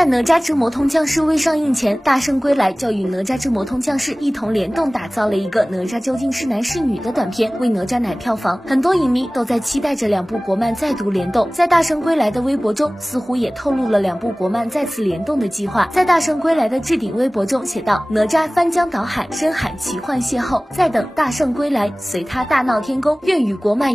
在《哪吒之魔童降世》未上映前，《大圣归来》就与《哪吒之魔童降世》一同联动打造了一个哪吒究竟是男是女的短片，为哪吒奶票房。很多影迷都在期待着两部国漫再度联动。在《大圣归来》的微博中，似乎也透露了两部国漫再次联动的计划。在《大圣归来》的置顶微博中写道：“哪吒翻江倒海，深海奇幻邂逅，在等《大圣归来》，随他大闹天宫，愿与国漫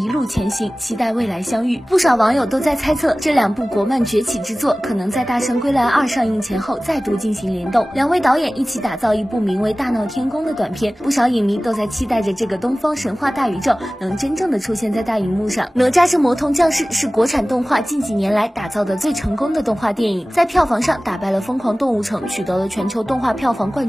一路前行，期待未来相遇。”不少网友都在猜测，这两部国漫崛起之作可能在《大圣归来二》上映前。后再度进行联动，两位导演一起打造一部名为《大闹天宫》的短片，不少影迷都在期待着这个东方神话大宇宙能真正的出现在大荧幕上。哪吒之魔童降世是国产动画近几年来打造的最成功的动画电影，在票房上打败了疯狂动物城，取得了全球动画票房冠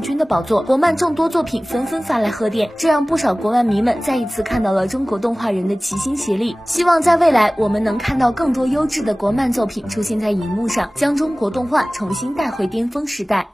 军的宝座。国漫众多作品纷纷发来贺电，这让不少国漫迷们再一次看到了中国动画人的齐心协力。希望在未来，我们能看到更多优质的国漫作品出现在荧幕上，将中国动画重新带回。巅峰时代，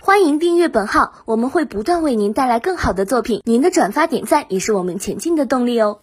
欢迎订阅本号，我们会不断为您带来更好的作品。您的转发点赞也是我们前进的动力哦。